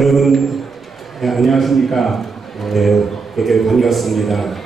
여러분 네, 안녕하십니까? 네, 되게 반갑습니다.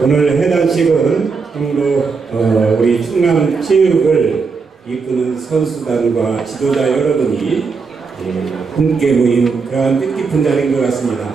오늘 해단식은 참으로 어, 우리 충남 체육을 이끄는 선수단과 지도자 여러분이 예, 함께 모인 그러한 뜻깊은 자리인 것 같습니다.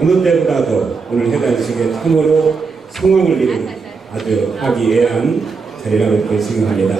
어느 때보다도 오늘 해단식에 참으로 성황을 이룬 아주 화기애애한 자리라고 생각합니다.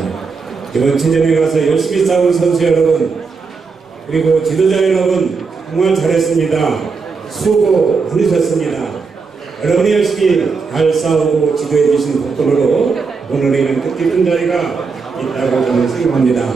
이번 친전에 가서 열심히 싸운 선수 여러분 그리고 지도자 여러분 정말 잘했습니다. 수고 많으셨습니다. 여러분이 열심히 잘 싸우고 지도해 주신 덕분으로 오늘 이런 뜻깊은 자리가 있다고 저는 생각합니다.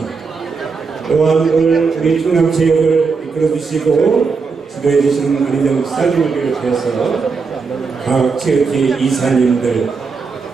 또한 오늘 우리 충남 체육을 이끌어 주시고 지도해 주시는 안희정 사장님을 비롯해서 각 체육회 이사님들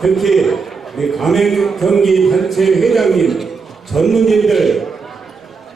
특히 우리 가맹 경기 단체 회장님 전문인들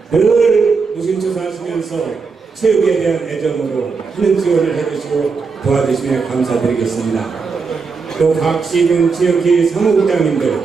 늘 무신처사하시면서 체육에 대한 애정으로 하는 지원을 해주시고 도와주시며 감사드리겠습니다. 또각 시군 체육회 사무국장님들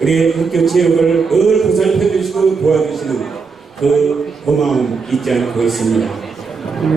우리 학교 체육을 늘 보살펴주시고 도와주시는 그 고마움 잊지 않고 있습니다.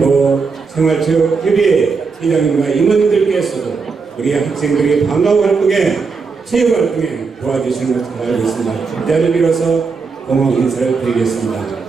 또 생활체육협의회 회장님과 임원님들께서도 우리 학생들이 방과후 활동에 체육 활동에 도와주시는 것을 알고 있습니다. 이 자리를 빌어서 고마운 인사를 드리겠습니다.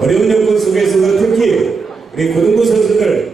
어려운 여건 속에서도 특히 우리 고등부 선수들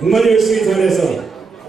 정말 열심히 잘해서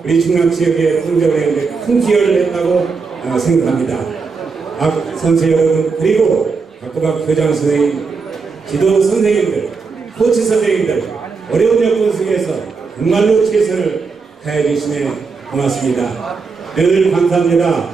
우리 중남 지역의 성적에 큰 기여를 했다고 어, 생각합니다. 각 선수 여러분 그리고 각각 교장 선생님, 지도 선생님들, 코치 선생님들 어려운 여건 속에서 정말로 최선을 다해 주시면 고맙습니다. 늘 감사합니다.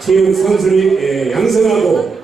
체육 선수를 예, 양성하고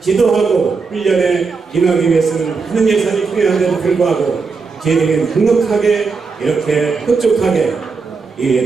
지도하고 훈련에 임하기 위해서는 많은 예산이 필요한데도 불구하고 저희들은 넉넉하게 이렇게 흡족하게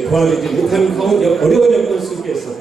도와주지 못하는 가운데 어려운 여건 속에 있어서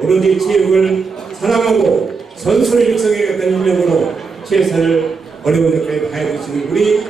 오로지 체육을 사랑하고 선수를 육성해가는 일념으로 최선을 어려운 여건에 다해주시는 우리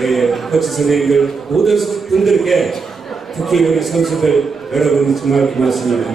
예, 코치 선생님들 모든 분들께 특히 우리 선수들 여러분 정말 고맙습니다.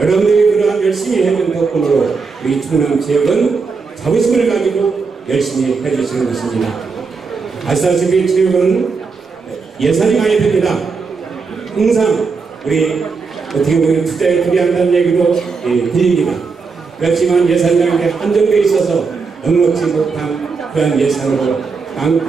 여러분들이 그러한 열심히 해준 덕분으로 우리 충남 지역은 자부심을 가지고 열심히 해주시는 것입니다. 아시다시피 체육은 예산이 많이 듭니다. 항상 우리 어떻게 보면 투자에 투자한다는 얘기도 예, 들립니다. 그렇지만 예산이라는 게 한정되어 있어서 넉넉지 못한 그런 예산으로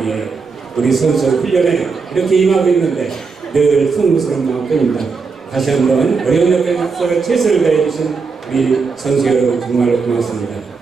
예, 우리 선수 훈련에 이렇게 임하고 있는데 늘 풍부스러운 마음뿐입니다. 다시 한번 어려운 역에 최선을 다해주신 우리 선수 여러분 정말 고맙습니다.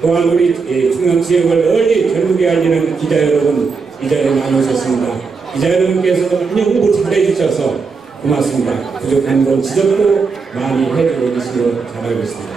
또한 우리 중앙 지역을 널리 젊게 알리는 기자 여러분 이 자리에 많이 오셨습니다. 기자 여러분께서도 많이 홍보 잘해 주셔서 고맙습니다. 부족한 건 지적도 많이 해주고 계시고 잘 알고 있습니다.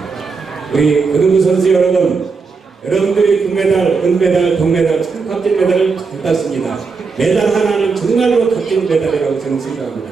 우리 고등부 선수 여러분 여러분들이 금메달, 은메달, 동메달 참 값진 메달을 잘 땄습니다. 메달 하나는 정말로 값진 메달이라고 저는 생각합니다.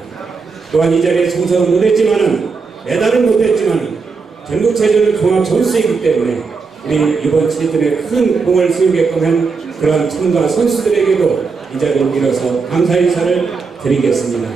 또한 이 자리에 청소는 못했지만은 메달은 못했지만 전국체전은 종합 점수이기 때문에 우리 이번 시즌에 큰 공을 세우게끔 한 그러한 참가 선수들에게도 이 자리를 빌어서 감사 인사를 드리겠습니다.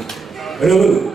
여러분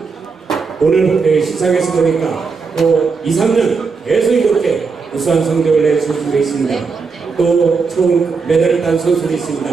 오늘 시상에서 보니까 또 2, 3년 계속 이렇게 우수한 성적을 낸 선수들이 있습니다. 또총 메달을 딴 선수들이 있습니다.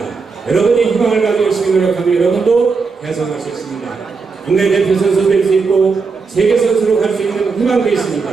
여러분이 희망을 가지고 열심히 노력하면 여러분도 개성할 수 있습니다. 국내 대표 선수 될 수 있고 세계 선수로 갈 수 있는 희망도 있습니다.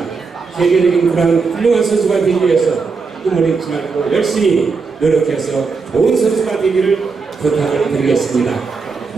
세계적인 그런 훌륭한 선수가 되기 위해서 꿈을 잃지 말고 열심히 노력해서 좋은 선수가 되기를 부탁을 드리겠습니다.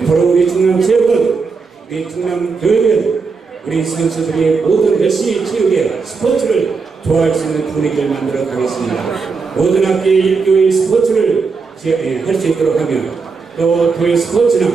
앞으로 우리 충남 체육은 우리 충남 교육은 우리 선수들이 모든 열심히 체육에 스포츠를 좋아할 수 있는 분위기를 만들어 가겠습니다. 모든 학교의 일교의 스포츠를 예, 할수 있도록 하면 또 교회 스포츠나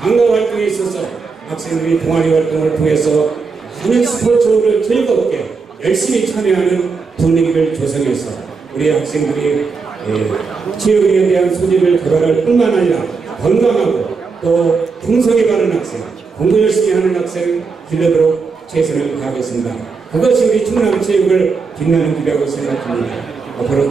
방과 활동에 있어서 학생들이 동아리 활동을 통해서 많은 스포츠를 즐겁게 열심히 참여하는 분위기를 조성해서 우리 학생들이 예, 체육에 대한 소질을 개발할 뿐만 아니라 건강하고 또 풍성히 가는 학생, 공부 열심히 하는 학생 길러도록 최선을 다하겠습니다. 그것이 우리 충남 체육을 빛나는 길이라고 생각합니다. 앞으로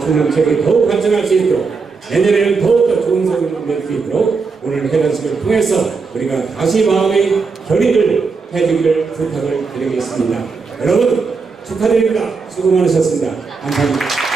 충남 체육이 더욱 발전할 수 있도록 내년에는 더욱더 좋은 성적을 낼 수 있도록 오늘 해단식을 통해서 우리가 다시 마음의 결의를 해주기를 부탁을 드리겠습니다. 여러분 축하드립니다. 수고 많으셨습니다. 감사합니다.